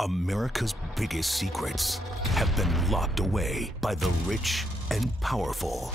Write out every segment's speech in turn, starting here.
America's biggest secrets have been locked away by the rich and powerful.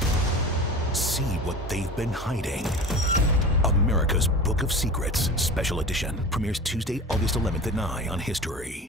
See what they've been hiding. America's Book of Secrets, Special Edition, premieres Tuesday, August 11th at 9 on History.